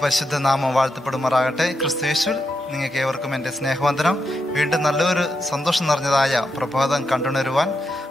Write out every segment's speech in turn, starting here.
അതിപരിശുദ്ധ നാമം വാഴ്ത്തപ്പെടുമാറാകട്ടെ. ക്രിസ്തുയേശുവിൽ നിങ്ങൾക്ക് ഏവർക്കും എന്റെ സ്നേഹവന്ദനം. വീണ്ടും നല്ലൊരു സന്തോഷം നിറഞ്ഞതായ പ്രഭാതം കണ്ടുണരുവാൻ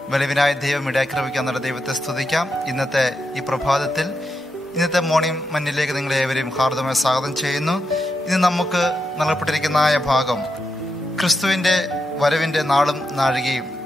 ബലവിനായ ദൈവം ഇടയാക്കിറവിക്കാന്നുള്ള ദൈവത്തെ സ്തുതിക്കാം. ഇന്നത്തെ ഈ പ്രഭാതത്തിൽ ഇന്നത്തെ മോർണിംഗ് മഞ്ഞിലേക്ക് നിങ്ങളെ ഏവരെയും ഹാർദമായി സ്വാഗതം ചെയ്യുന്നു. ഇന്ന് നമുക്ക് നൽകപ്പെട്ടിരിക്കുന്ന ഭാഗം ക്രിസ്തുവിന്റെ വരവിന്റെ നാളും നാഴികയും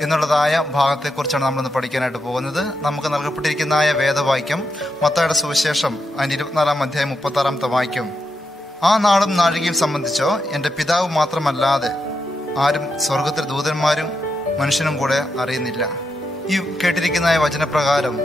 എന്നുള്ളതായ ഭാഗത്തെക്കുറിച്ചാണ് നമ്മളിന്ന് പഠിക്കാനായിട്ട് പോകുന്നത്. നമുക്ക് നൽകപ്പെട്ടിരിക്കുന്ന വേദവാക്യം മത്തായുടെ സുവിശേഷം അതിന്റെ ഇരുപത്തിനാലാം അധ്യായം മുപ്പത്താറാമത്തെ വാക്യം. ആ നാളും നാഴികയും സംബന്ധിച്ചോ എന്റെ പിതാവ് മാത്രമല്ലാതെ ആരും സ്വർഗത്തിൽ ദൂതന്മാരും മനുഷ്യനും കൂടെ അറിയുന്നില്ല. ഈ കേട്ടിരിക്കുന്ന വചനപ്രകാരം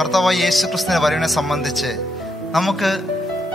കർത്താവായ യേശു ക്രിസ്തുവിനെ വരവിനെ സംബന്ധിച്ച് നമുക്ക്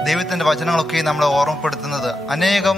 ദൈവത്തിന്റെ വചനങ്ങളൊക്കെ നമ്മളെ ഓർമ്മപ്പെടുത്തുന്നത് അനേകം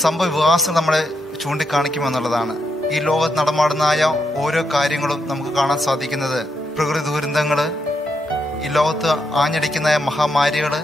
സംഭവ വികാസങ്ങൾ നമ്മളെ ചൂണ്ടിക്കാണിക്കുമെന്നുള്ളതാണ്. ഈ ലോകത്ത് നടമാടുന്നതായ ഓരോ കാര്യങ്ങളും നമുക്ക് കാണാൻ സാധിക്കുന്നത്. പ്രകൃതി ദുരന്തങ്ങൾ ഈ ലോകത്ത് ആഞ്ഞടിക്കുന്ന മഹാമാരികൾ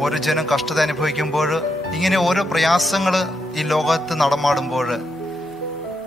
ഓരോ ജനം കഷ്ടത അനുഭവിക്കുമ്പോൾ ഇങ്ങനെ ഓരോ പ്രയാസങ്ങൾ ഈ ലോകത്ത് നടമാടുമ്പോൾ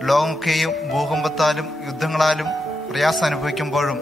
ലോകമൊക്കെയും ഭൂകമ്പത്താലും യുദ്ധങ്ങളാലും പ്രയാസം അനുഭവിക്കുമ്പോഴും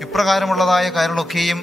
ഇപ്രകാരമുള്ളതായ കാര്യങ്ങളൊക്കെയും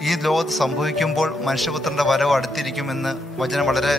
ഈ ലോകത്ത് സംഭവിക്കുമ്പോൾ മനുഷ്യപുത്രന്റെ വരവ് അടുത്തിരിക്കുമെന്ന് വചനം വളരെ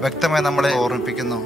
വ്യക്തമായി നമ്മളെ ഓർമ്മിപ്പിക്കുന്നു.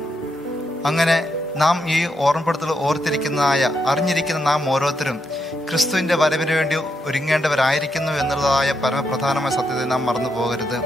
അങ്ങനെ നാം ഈ ഓർമ്മപ്പെടുത്തൽ ഓർത്തിരിക്കുന്നതായ അറിഞ്ഞിരിക്കുന്ന നാം ഓരോരുത്തരും ക്രിസ്തുവിന്റെ വരവിന് വേണ്ടി ഒരുങ്ങേണ്ടവരായിരിക്കുന്നു എന്നുള്ളതായ പരമപ്രധാനമായ സത്യത്തെ നാം മറന്നു പോകരുത്.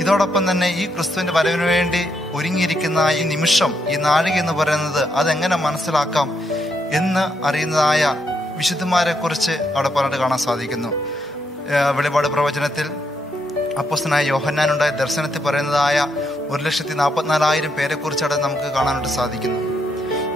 ഇതോടൊപ്പം തന്നെ ഈ ക്രിസ്തുവിന്റെ വരവിന് വേണ്ടി ഒരുങ്ങിയിരിക്കുന്ന ഈ നിമിഷം ഈ നാഴിക എന്ന് പറയുന്നത് അതെങ്ങനെ മനസ്സിലാക്കാം എന്ന് അറിയുന്നതായ വിശുദ്ധന്മാരെ കുറിച്ച് അവിടെ പറഞ്ഞിട്ട് കാണാൻ സാധിക്കുന്നു. വെളിപാട് പ്രവചനത്തിൽ അപ്പോസ്തനായ യോഹന്നാനുണ്ടായ ദർശനത്തിൽ പറയുന്നതായ ഒരു ലക്ഷത്തി നാൽപ്പത്തിനാലായിരം പേരെക്കുറിച്ച് അവിടെ നമുക്ക് കാണാനായിട്ട് സാധിക്കുന്നു.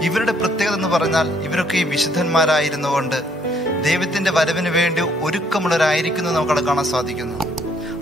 ഇവരുടെ പ്രത്യേകത എന്ന് പറഞ്ഞാൽ ഇവരൊക്കെ ഈ വിശുദ്ധന്മാരായിരുന്നുകൊണ്ട് ദൈവത്തിന്റെ വരവിന് വേണ്ടി ഒരുക്കമുള്ളവരായിരിക്കുന്നു നമുക്കവിടെ കാണാൻ സാധിക്കുന്നു.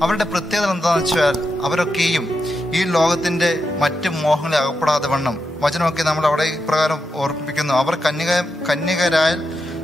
അവരുടെ പ്രത്യേകത എന്താണെന്ന് വെച്ചാൽ അവരൊക്കെയും ഈ ലോകത്തിന്റെ മറ്റു മോഹങ്ങളെ അകപ്പെടാതെ വണ്ണം. വചനമൊക്കെ നമ്മൾ അവിടെ ഇപ്രകാരം ഓർമ്മിപ്പിക്കുന്നു. അവർ കന്യക കന്യകരായ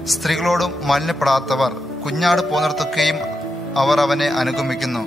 സ്ത്രീകളോടും മലിനപ്പെടാത്തവർ കുഞ്ഞാട് പോകുന്നിടത്തൊക്കെയും അവർ അവനെ അനുഗമിക്കുന്നു.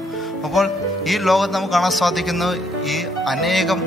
അപ്പോൾ ഈ ലോകത്ത് നമുക്ക് കാണാൻ സാധിക്കുന്നു ഈ അനേകം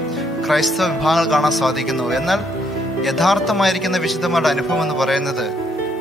ക്രൈസ്തവ വിഭാഗങ്ങൾ കാണാൻ സാധിക്കുന്നു. എന്നാൽ യഥാർത്ഥമായിരിക്കുന്ന വിശുദ്ധന്മാരുടെ അനുഭവം എന്ന് പറയുന്നത്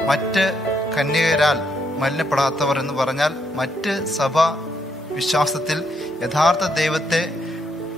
മറ്റ് കന്യകരാൽ മലിനപ്പെടാത്തവർ എന്ന് പറഞ്ഞാൽ മറ്റ് സഭ വിശ്വാസത്തിൽ യഥാർത്ഥ ദൈവത്തെ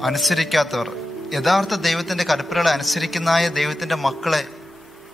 അനുസരിക്കാത്തവർ യഥാർത്ഥ ദൈവത്തിന്റെ കൽപ്പനകളെ അനുസരിക്കുന്നതായ ദൈവത്തിന്റെ മക്കളെ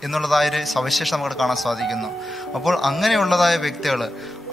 എന്നുള്ളതായ ഒരു സവിശേഷം നമുക്ക് കാണാൻ സാധിക്കുന്നു. അപ്പോൾ അങ്ങനെയുള്ളതായ വ്യക്തികൾ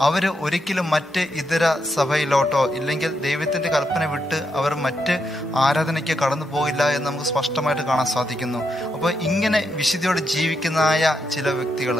അവർ ഒരിക്കലും മറ്റ് ഇതര സഭയിലോട്ടോ ഇല്ലെങ്കിൽ ദൈവത്തിന്റെ കൽപ്പന വിട്ട് അവർ മറ്റ് ആരാധനയ്ക്ക് കടന്നു പോകില്ല എന്ന് നമുക്ക് സ്പഷ്ടമായിട്ട് കാണാൻ സാധിക്കുന്നു. അപ്പോൾ ഇങ്ങനെ വിശുദ്ധിയോട് ജീവിക്കുന്നതായ ചില വ്യക്തികൾ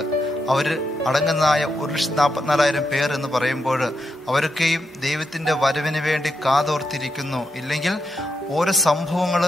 അവർ അടങ്ങുന്നതായ ഒരു ലക്ഷത്തി നാൽപ്പത്തിനാലായിരം പേർ എന്ന് പറയുമ്പോൾ അവരൊക്കെയും ദൈവത്തിന്റെ വരവിന് വേണ്ടി കാതോർത്തിരിക്കുന്നു. ഇല്ലെങ്കിൽ ഓരോ സംഭവങ്ങൾ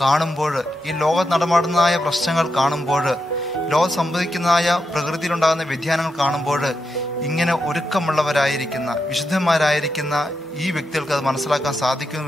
കാണുമ്പോൾ ഈ ലോകത്ത് നടമാടുന്നതായ പ്രശ്നങ്ങൾ കാണുമ്പോൾ ലോകം സംഭവിക്കുന്നതായ പ്രകൃതിയിലുണ്ടാകുന്ന വ്യതിയാനങ്ങൾ കാണുമ്പോൾ ഇങ്ങനെ ഒരുക്കമുള്ളവരായിരിക്കുന്ന വിശുദ്ധന്മാരായിരിക്കുന്ന ഈ വ്യക്തികൾക്ക് അത് മനസ്സിലാക്കാൻ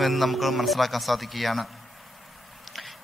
എന്ന് നമുക്ക് മനസ്സിലാക്കാൻ സാധിക്കുകയാണ്.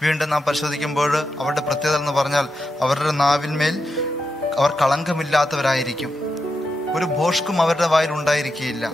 വീണ്ടും നാം പരിശോധിക്കുമ്പോൾ അവരുടെ പ്രത്യേകത എന്ന് പറഞ്ഞാൽ അവരുടെ നാവിന്മേൽ അവർ കളങ്കമില്ലാത്തവരായിരിക്കും. ഒരു ഭോഷ്കും അവരുടെ വായിൽ ഉണ്ടായിരിക്കുകയില്ല.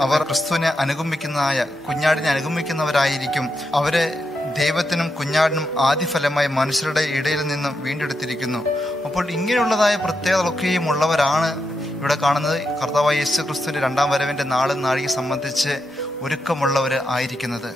അവർ ക്രിസ്തുവിനെ അനുഗമിക്കുന്നതായ കുഞ്ഞാടിനെ അനുഗമിക്കുന്നവരായിരിക്കും. അവരെ ദൈവത്തിനും കുഞ്ഞാടിനും ആദ്യഫലമായി മനുഷ്യരുടെ ഇടയിൽ നിന്നും വീണ്ടെടുത്തിരിക്കുന്നു. അപ്പോൾ ഇങ്ങനെയുള്ളതായ പ്രത്യേകതകളൊക്കെയും ഉള്ളവരാണ് ഇവിടെ കാണുന്നത് കർത്താവായ യേശു ക്രിസ്തുവിന്റെ രണ്ടാം വരവിന്റെ നാളും നാഴിക സംബന്ധിച്ച് ഒരുക്കമുള്ളവർ ആയിരിക്കുന്നത്.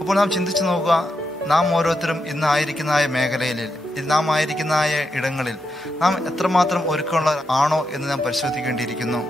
അപ്പോൾ നാം ചിന്തിച്ചു നോക്കുക നാം ഓരോരുത്തരും ഇന്ന് ആയിരിക്കുന്നതായ മേഖലയിൽ നാം ആയിരിക്കുന്നതായ ഇടങ്ങളിൽ നാം എത്രമാത്രം ഒരുക്കമുള്ള ആണോ എന്ന് നാം പരിശോധിക്കേണ്ടിയിരിക്കുന്നു.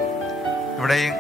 ഇവിടെയും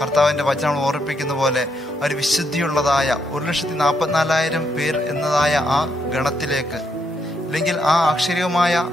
കർത്താവിന്റെ വചനങ്ങൾ ഓർമ്മിപ്പിക്കുന്ന പോലെ ഒരു വിശുദ്ധിയുള്ളതായ ഒരു ലക്ഷത്തി നാൽപ്പത്തിനാലായിരം പേർ എന്നതായ ആ ഗണത്തിലേക്ക് അല്ലെങ്കിൽ ആ അക്ഷരീയമായ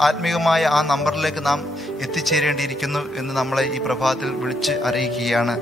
ആത്മീകമായ ആ നമ്പറിലേക്ക് നാം എത്തിച്ചേരേണ്ടിയിരിക്കുന്നു എന്ന് നമ്മളെ ഈ പ്രഭാതത്തിൽ വിളിച്ച് അറിയിക്കുകയാണ്.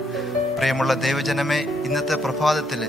പ്രിയമുള്ള ദൈവജനമേ ഇന്നത്തെ പ്രഭാതത്തിൽ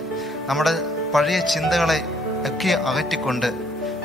നമ്മുടെ പഴയ ചിന്തകളെ ഒക്കെ അകറ്റിക്കൊണ്ട്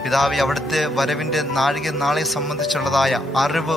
പിതാവി അവിടുത്തെ വരവിന്റെ നാഴിക നാളെ സംബന്ധിച്ചുള്ളതായ അറിവ്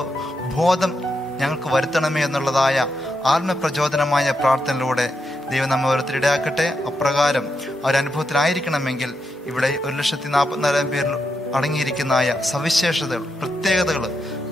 ബോധം ഞങ്ങൾക്ക് വരുത്തണമേ എന്നുള്ളതായ ആത്മപ്രചോദനമായ പ്രാർത്ഥനയിലൂടെ ദൈവം നമ്മെ ഓരോരുത്തരിടയാക്കട്ടെ അപ്രകാരം അവരനുഭവത്തിലായിരിക്കണമെങ്കിൽ ഇവിടെ ഒരു ലക്ഷത്തി നാൽപ്പത്തിനാലായിരം പേരിൽ അടങ്ങിയിരിക്കുന്നതായ സവിശേഷതകൾ പ്രത്യേകതകൾ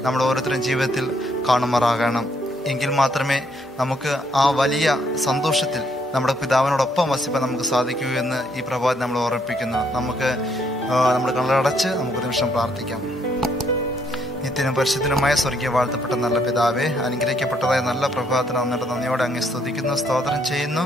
നമ്മുടെ ഓരോരുത്തരും ജീവിതത്തിൽ കാണുമാറാകണം. എങ്കിൽ മാത്രമേ നമുക്ക് ആ വലിയ സന്തോഷത്തിൽ നമ്മുടെ പിതാവിനോടൊപ്പം വസിപ്പാൻ നമുക്ക് സാധിക്കൂ എന്ന് ഈ പ്രഭാതം നമ്മൾ ഓർമ്മിപ്പിക്കുന്നു. നമുക്ക് നമ്മൾ കണ്ണടച്ച് നമുക്ക് നിമിഷം പ്രാർത്ഥിക്കാം. നിത്യനും പരിശുദ്ധനുമായ സ്വർഗീയ വാഴ്ത്തപ്പെട്ട നല്ല പിതാവേ അനുഗ്രഹിക്കപ്പെട്ടതായ നല്ല പ്രഭാതത്തിന് അന്നിട്ട് നന്ദിയോടെ അങ്ങ് സ്തുതിക്കുന്നു സ്തോത്രം ചെയ്യുന്നു.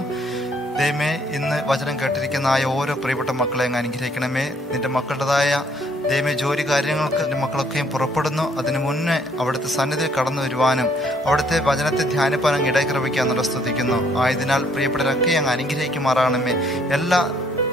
ദൈവമേ ഇന്ന് വചനം കേട്ടിരിക്കുന്ന ആയ ഓരോ പ്രിയപ്പെട്ട മക്കളെ അങ്ങ് അനുഗ്രഹിക്കണമേ. നിന്റെ മക്കളുടേതായ ദൈവമേ ജോലി കാര്യങ്ങൾക്ക് മക്കളൊക്കെയും പുറപ്പെടുന്നു. അതിനു മുന്നേ അവിടുത്തെ സന്നിധിയിൽ കടന്നു വരുവാനും അവിടുത്തെ വചനത്തെ ധ്യാനിപ്പാൻ അങ്ങ് ഇടയ്ക്കിറവിക്കാന്നുള്ള സ്തുതിക്കുന്നു. ആയതിനാൽ പ്രിയപ്പെട്ടവരൊക്കെ അങ്ങ് അനുഗ്രഹിക്കുമാറാണമേ എല്ലാ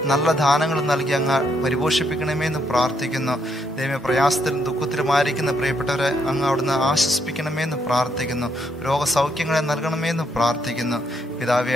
നല്ല ദാനങ്ങളും നൽകി അങ്ങ് പരിപോഷിപ്പിക്കണമേ എന്ന് പ്രാർത്ഥിക്കുന്നു. ദൈവം പ്രയാസത്തിലും ദുഃഖത്തിലും ആയിരിക്കുന്ന പ്രിയപ്പെട്ടവരെ അങ്ങ് അവിടുന്ന് ആശ്വസിപ്പിക്കണമേ എന്ന് പ്രാർത്ഥിക്കുന്നു. രോഗസൗഖ്യങ്ങളെ നൽകണമേ എന്ന് പ്രാർത്ഥിക്കുന്നു. പിതാവെ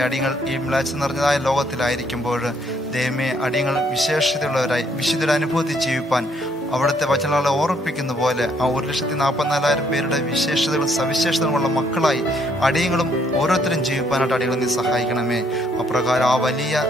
ഈ മിളാച്ച് നിറഞ്ഞതായ ലോകത്തിലായിരിക്കുമ്പോൾ ദൈവമേ അടിയങ്ങൾ വിശേഷതയുള്ളവരായി വിശുദ്ധ അനുഭവത്തിൽ ജീവിപ്പാൻ അവിടുത്തെ വചനങ്ങളെ ഓർപ്പിക്കുന്ന പോലെ ആ ഒരു ലക്ഷത്തി നാൽപ്പത്തിനാലായിരം പേരുടെ വിശേഷതകളും സവിശേഷതകളുമുള്ള മക്കളായി അടിയങ്ങളും ഓരോരുത്തരും ജീവിപ്പാനായിട്ട് അടിയങ്ങൾ നീ സഹായിക്കണമേ. അപ്രകാരം ആ വലിയ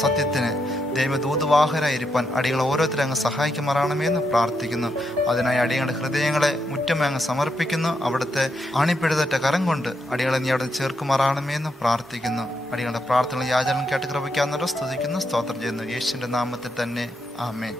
സത്യത്തിന് ദൈവദൂതവാഹരായിരിക്കാൻ അടികൾ ഓരോരുത്തരെ അങ്ങ് സഹായിക്കുമാറാണമേ എന്ന് പ്രാർത്ഥിക്കുന്നു. അതിനായി അടിയങ്ങളുടെ ഹൃദയങ്ങളെ മുറ്റമേ അങ്ങ് സമർപ്പിക്കുന്നു. അവിടുത്തെ അണിപ്പിടുതറ്റ കരം കൊണ്ട് അടികളെ നീ അവിടെ ചേർക്കുമാറാണമേ എന്ന് പ്രാർത്ഥിക്കുന്നു. അടികളുടെ പ്രാർത്ഥന യാചനം കേട്ട് കൃപിക്കാന്നല്ലോ സ്തുതിക്കുന്നു. സ്തോത്രം ചെയ്യുന്നു. യേശുവിന്റെ നാമത്തിൽ തന്നെ ആമേ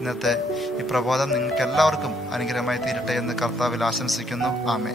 ഇന്നത്തെ ഈ പ്രബോധം നിങ്ങൾക്ക് എല്ലാവർക്കും അനുഗ്രഹമായി തീരട്ടെ എന്ന് കർത്താവിൽ ആശംസിക്കുന്നു. ആമേ